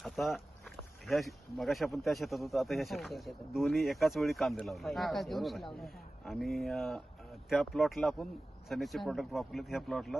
आता ह्या मगाशी आपण त्या शेतात होतो आता ह्या हो, शेतात. दोन्ही एकाच वेळी कांदे लावले हा, आणि त्या प्लॉटला आपण चण्याचे चणे. प्रोडक्ट वापरलेत ह्या प्लॉटला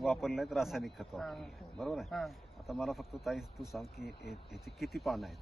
वापरले. नाहीत रासायनिक खत हा. वापरले बरोबर आहे हा. आता मला फक्त ताई तू सांग की ह्याची किती पानं आहेत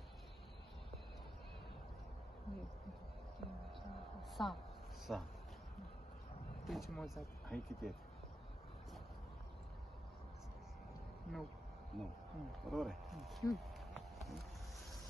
सहा सहा. हे किती आहेत नऊ. नऊ हम्म. बरोबर आहे.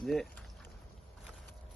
म्हणजे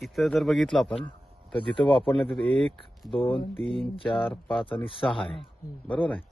इथं जर बघितलं आपण तर जिथं वापरलं तिथं एक दोन तीन चार. पाच आणि सहा आहे. बरोबर आहे.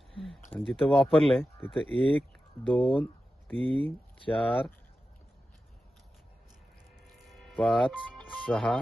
आणि जिथं वापरलंय तिथं एक दोन तीन चार पाच सहा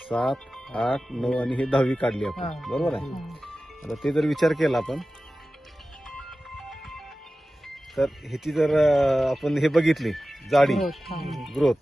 सात आठ नऊ आणि हे दहावी काढली आपण. बरोबर आहे. आता ते जर विचार केला आपण तर ह्याची जर आपण हे बघितली जाडी हो, हा. ग्रोथ.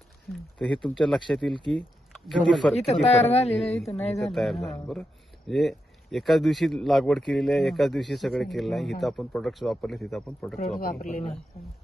तर हे तुमच्या लक्षात येईल की किती फरक तयार झालं. तयार हा. झालं बरोबर म्हणजे एकाच दिवशी लागवड केलेली आहे. एकाच दिवशी सगळं केलेलं आहे. इथं आपण प्रोडक्ट वापरले तिथं आपण प्रोडक्ट वापरले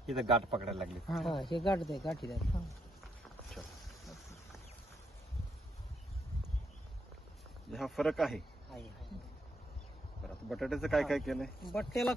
इथं गाठ पकडायला लागली हा. हा, हे गाठ दे गाठी हा. फरक आहे बटाट्याचं काय काय केलंय बट्ट्याला